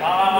Bye.